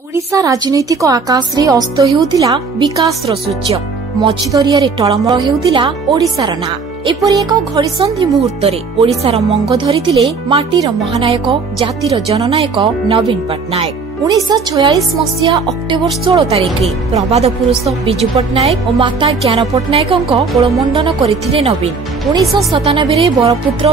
ଓଡ଼ିଶା ରାଜନୈତିକ ଆକାଶରେ ଅସ୍ତ ହେଉଥିଲା ବିକାଶର ସୂର୍ଯ୍ୟ। ମଝି ଦରିଆରେ ଟଳମଳ ହେଉଥିଲା ଓଡ଼ିଶାର ନାଁ। ଏପରି ଏକ ଘଡ଼ିସନ୍ଧି ମୁହୂର୍ତ୍ତରେ ଓଡ଼ିଶାର ମଙ୍ଗ ଧରିଥିଲେ ମାଟିର ମହାନାୟକ ଜାତିର ଜନନାୟକ ନବୀନ ପଟ୍ଟନାୟକ। ଉଣେଇଶହ ଛୟାଳିଶ ମସିହା ଅକ୍ଟୋବର ଷୋହଳ ତାରିଖରେ ପ୍ରବାଦ ପୁରୁଷ ବିଜୁ ପଟ୍ଟନାୟକ ଓ ମାତା ଜ୍ଞାନ ପଟ୍ଟନାୟକଙ୍କ କୋଳମଣ୍ଡନ କରିଥିଲେ ନବୀନ। ଉଣେଇଶହ ସତାନବେରେ ବରପୁତ୍ର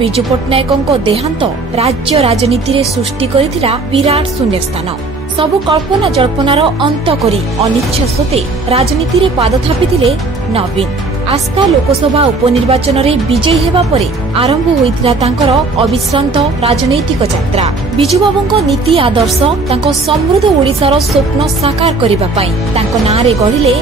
ବିଜୁ ପଟ୍ଟନାୟକଙ୍କ ଦେହାନ୍ତ ରାଜ୍ୟ ରାଜନୀତିରେ ସୃଷ୍ଟି କରିଥିଲା ବିରାଟ ଶୂନ୍ୟସ୍ଥାନ। ସବୁ କଳ୍ପନା ଜଳ୍ପନାର ଅନ୍ତ କରି ଅନିଚ୍ଛା ସତ୍ତ୍ୱେ ରାଜନୀତିରେ ପାଦ ଥାପିଥିଲେ ନବୀନ। ଆସ୍କା ଲୋକସଭା ଉପନିର୍ବାଚନରେ ବିଜୟୀ ହେବା ପରେ ଆରମ୍ଭ ହୋଇଥିଲା ତାଙ୍କର ଅବିଶ୍ରାନ୍ତ ରାଜନୈତିକ ଯାତ୍ରା। ବିଜୁବାବୁଙ୍କ ନୀତି ଆଦର୍ଶ ତାଙ୍କ ସମୃଦ୍ଧ ଓଡ଼ିଶାର ସ୍ୱପ୍ନ ସାକାର କରିବା ପାଇଁ ତାଙ୍କ ନାଁରେ ଗଢ଼ିଲେ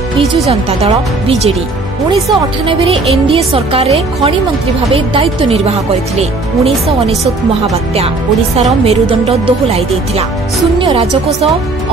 ବିଜୁ ଜନତା ଦଳ ବିଜେଡି। ଉଣେଇଶହ ଅଠାନବେରେ ଏନଡିଏ ସରକାରରେ ଖଣି ମନ୍ତ୍ରୀ ଭାବେ ଦାୟିତ୍ୱ ନିର୍ବାହ କରିଥିଲେ ଉଣେଇଶହ ଅନେଶତ ମହାବାତ୍ୟା ଓଡ଼ିଶାର ମେରୁଦଣ୍ଡ ଦୋହଲାଇ ଦେଇଥିଲା ଶୂନ୍ୟ ରାଜକୋଷ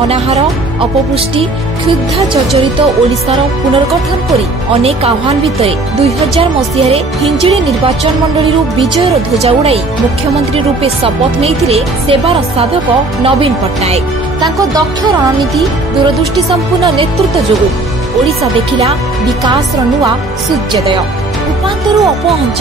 ଅନାହାର ଅପପୁଷ୍ଟି କ୍ଷୁଦ୍ଧା ଜର୍ଜରିତ ଓଡ଼ିଶାର ପୁନର୍ଗଠନ କରି ଅନେକ ଆହ୍ୱାନ ଭିତରେ ଦୁଇ ହଜାର ମସିହାରେ ହିଞ୍ଜିଳି ନିର୍ବାଚନ ମଣ୍ଡଳୀରୁ ବିଜୟର ଧ୍ୱଜା ଉଡ଼ାଇ ମୁଖ୍ୟମନ୍ତ୍ରୀ ରୂପେ ଶପଥ ନେଇଥିଲେ ସେବାର ସାଧକ ନବୀନ ପଟ୍ଟନାୟକ। ତାଙ୍କ ଦକ୍ଷ ରଣନୀତି ଦୂରଦୃଷ୍ଟି ସମ୍ପୂର୍ଣ୍ଣ ନେତୃତ୍ୱ ଯୋଗୁଁ ଓଡ଼ିଶା ଦେଖିଲା ବିକାଶର ନୂଆ ସୂର୍ଯ୍ୟୋଦୟ। ଉପାନ୍ତରୁ ଅପହଞ୍ଚ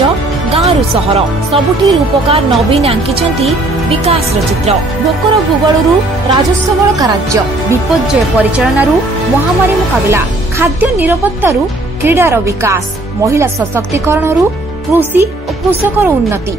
ଗାଁରୁ ସହର। ସବୁଠି ରୂପକାର ନବୀନ ଆଙ୍କିଛନ୍ତି ବିକାଶର ଚିତ୍ର। ଭୋକର ଭୂଗୋଳରୁ ରାଜସ୍ୱ ବଳକା ରାଜ୍ୟ ବିପର୍ଯ୍ୟୟ ପରିଚାଳନାରୁ ମହାମାରୀ ମୁକାବିଲା। ଖାଦ୍ୟ ନିରାପତ୍ତାରୁ କ୍ରୀଡ଼ାର ବିକାଶ। ମହିଳା ସଶକ୍ତିକରଣରୁ କୃଷି ଓ କୃଷକର ଉନ୍ନତି।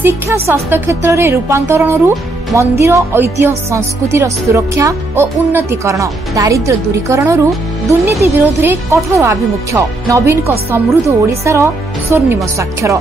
ଶିକ୍ଷା ସ୍ୱାସ୍ଥ୍ୟ କ୍ଷେତ୍ରରେ ରୂପାନ୍ତରଣରୁ ମନ୍ଦିର ଐତିହ୍ୟ ସଂସ୍କୃତିର ସୁରକ୍ଷା ଓ ଉନ୍ନତିକରଣ। ଦାରିଦ୍ର୍ୟ ଦୂରୀକରଣରୁ ଦୁର୍ନୀତି ବିରୋଧରେ କଠୋର ଆଭିମୁଖ୍ୟ। ନବୀନଙ୍କ ସମୃଦ୍ଧ ଓଡ଼ିଶାର ସ୍ୱର୍ଣ୍ଣିମ ସ୍ୱାକ୍ଷର।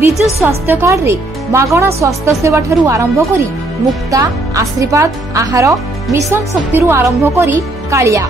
ବିଜୁ ସ୍ୱାସ୍ଥ୍ୟ କାର୍ଡରେ ମାଗଣା ସ୍ୱାସ୍ଥ୍ୟ ସେବାଠାରୁ ଆରମ୍ଭ କରି ମୁକ୍ତା ଆଶୀର୍ବାଦ ଆହାର ମିଶନ ଶକ୍ତିରୁ ଆରମ୍ଭ କରି କାଳିଆ।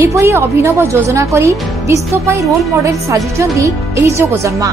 ଏହିପରି ଅଭିନବ ଯୋଜନା କରି ବିଶ୍ୱ ପାଇଁ ରୋଲ ମଡେଲ ସାଜିଛନ୍ତି ଏହି ଯୋଗଜନ୍ମା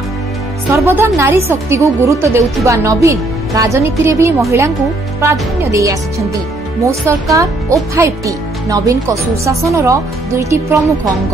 ସର୍ବଦା ନାରୀ ଶକ୍ତିକୁ ଗୁରୁତ୍ୱ ଦେଉଥିବା ନବୀନ ରାଜନୀତିରେ ବି ମହିଳାଙ୍କୁ ପ୍ରାଧାନ୍ୟ ଦେଇ ଆସିଛନ୍ତି। ମୋ ସରକାର ଓ ଫାଇଭ ଟି। ନବୀନଙ୍କ ସୁଶାସନର ଦୁଇଟି ପ୍ରମୁଖ ଅଙ୍ଗ।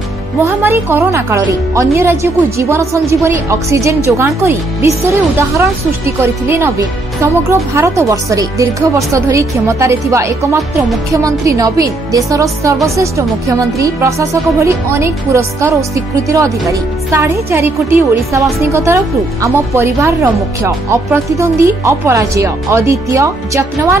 ମହାମାରୀ କରୋନା କାଳରେ ଅନ୍ୟ ରାଜ୍ୟକୁ ଜୀବନ ସଞ୍ଜୀବନୀ ଅକ୍ସିଜେନ ଯୋଗାଣ କରି ବିଶ୍ୱରେ ଉଦାହରଣ ସୃଷ୍ଟି କରିଥିଲେ ନବୀନ। ସମଗ୍ର ଭାରତ ବର୍ଷରେ ଦୀର୍ଘ ବର୍ଷ ଧରି କ୍ଷମତାରେ ଥିବା ଏକମାତ୍ର ମୁଖ୍ୟମନ୍ତ୍ରୀ ନବୀନ ଦେଶର ସର୍ବଶ୍ରେଷ୍ଠ ମୁଖ୍ୟମନ୍ତ୍ରୀ ପ୍ରଶାସକ ଭଳି ଅନେକ ପୁରସ୍କାର ଓ ସ୍ୱୀକୃତିର ଅଧିକାରୀ। ସାଢେ ଚାରି କୋଟି ଓଡ଼ିଶାବାସୀଙ୍କ ତରଫରୁ ଆମ ପରିବାରର ମୁଖ୍ୟ ଅପ୍ରତିଦ୍ୱନ୍ଦୀ ଅପରାଜୟ ଅଦ୍ୱିତୀୟ ଯତ୍ନବାନ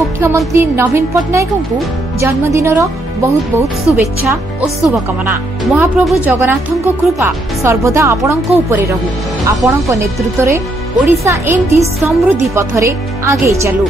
ମୁଖ୍ୟମନ୍ତ୍ରୀ ନବୀନ ପଟ୍ଟନାୟକଙ୍କୁ ଜନ୍ମଦିନର ବହୁତ ବହୁତ ଶୁଭେଚ୍ଛା ଓ ଶୁଭକାମନା। ମହାପ୍ରଭୁ ଜଗନ୍ନାଥଙ୍କ କୃପା ସର୍ବଦା ଆପଣଙ୍କ ଉପରେ ରହୁ। ଆପଣଙ୍କ ନେତୃତ୍ୱରେ ଓଡ଼ିଶା ଏମିତି ସମୃଦ୍ଧି ପଥରେ ଆଗେଇ ଚାଲୁ।